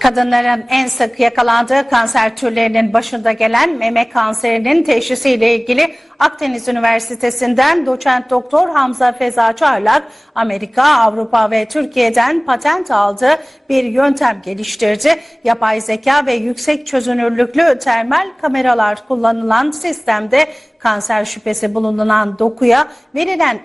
Kadınların en sık yakalandığı kanser türlerinin başında gelen meme kanserinin teşhisiyle ilgili Akdeniz Üniversitesi'nden doçent doktor Hamza Feza Çarlak, Amerika, Avrupa ve Türkiye'den patent aldığı bir yöntem geliştirdi. Yapay zeka ve yüksek çözünürlüklü termal kameralar kullanılan sistemde kanser şüphesi bulunan dokuya verilen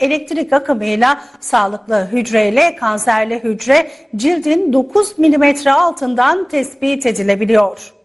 elektrik akımıyla sağlıklı hücreyle kanserli hücre cildin 9 milimetre altından tespit edilebiliyor.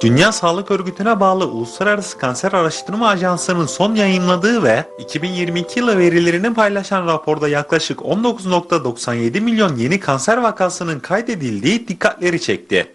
Dünya Sağlık Örgütü'ne bağlı Uluslararası Kanser Araştırma Ajansı'nın son yayınladığı ve 2022 yılı verilerini paylaşan raporda yaklaşık 19.97 milyon yeni kanser vakasının kaydedildiği dikkatleri çekti.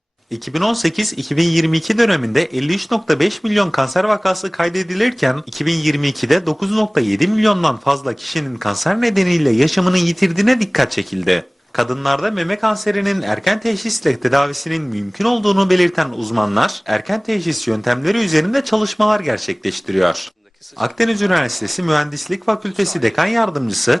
2018-2022 döneminde 53.5 milyon kanser vakası kaydedilirken 2022'de 9.7 milyondan fazla kişinin kanser nedeniyle yaşamını yitirdiğine dikkat çekildi. Kadınlarda meme kanserinin erken teşhisle tedavisinin mümkün olduğunu belirten uzmanlar, erken teşhis yöntemleri üzerinde çalışmalar gerçekleştiriyor. Akdeniz Üniversitesi Mühendislik Fakültesi Dekan Yardımcısı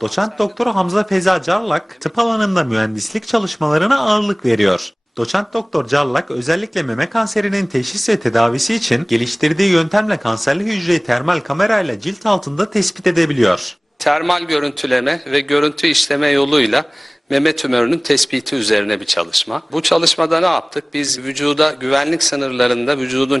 Doçent Doktor Hamza Feza Carlak, tıp alanında mühendislik çalışmalarına ağırlık veriyor. Doçent Doktor Carlak özellikle meme kanserinin teşhis ve tedavisi için geliştirdiği yöntemle kanserli hücreyi termal kamerayla cilt altında tespit edebiliyor. termal görüntüleme ve görüntü işleme yoluyla meme tümörünün tespiti üzerine bir çalışma. Bu çalışmada ne yaptık? Biz vücuda güvenlik sınırlarında vücudun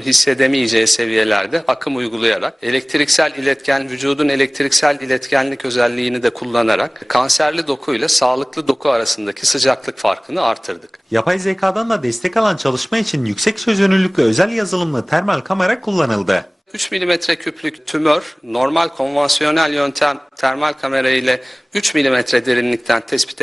hissedemeyeceği seviyelerde akım uygulayarak elektriksel iletken vücudun elektriksel iletkenlik özelliğini de kullanarak kanserli doku ile sağlıklı doku arasındaki sıcaklık farkını artırdık. Yapay zekadan da destek alan çalışma için yüksek çözünürlüklü özel yazılımlı termal kamera kullanıldı. 3 mm küplük tümör normal konvansiyonel yöntem termal kamera ile 3 mm derinlikten tespit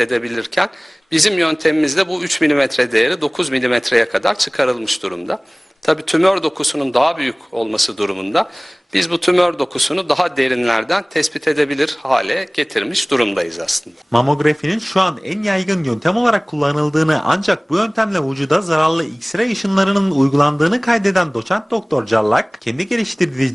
edebilirken bizim yöntemimizde bu 3 mm değeri 9 mm'ye kadar çıkarılmış durumda. Tabi tümör dokusunun daha büyük olması durumunda biz bu tümör dokusunu daha derinlerden tespit edebilir hale getirmiş durumdayız aslında. Mamografinin şu an en yaygın yöntem olarak kullanıldığını ancak bu yöntemle vücuda zararlı X-ray ışınlarının uygulandığını kaydeden doçent doktor Callak, kendi geliştirdiği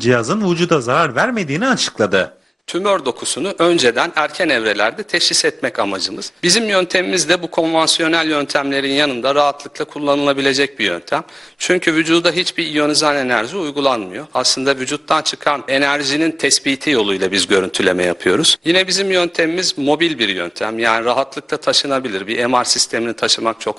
cihazın vücuda zarar vermediğini açıkladı. Tümör dokusunu önceden erken evrelerde teşhis etmek amacımız. Bizim yöntemimiz de bu konvansiyonel yöntemlerin yanında rahatlıkla kullanılabilecek bir yöntem. Çünkü vücuda hiçbir iyonizan enerji uygulanmıyor. Aslında vücuttan çıkan enerjinin tespiti yoluyla biz görüntüleme yapıyoruz. Yine bizim yöntemimiz mobil bir yöntem. Yani rahatlıkla taşınabilir. Bir MR sistemini taşımak çok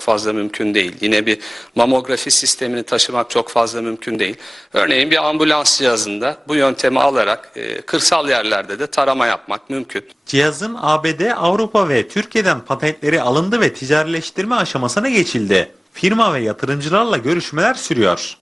fazla mümkün değil. Yine bir mamografi sistemini taşımak çok fazla mümkün değil. Örneğin bir ambulans cihazında bu yöntemi alarak e, kırsal yerlerde de tarama yapmak mümkün. Cihazın ABD, Avrupa ve Türkiye'den patentleri alındı ve ticarileştirme aşamasına geçildi. Firma ve yatırımcılarla görüşmeler sürüyor.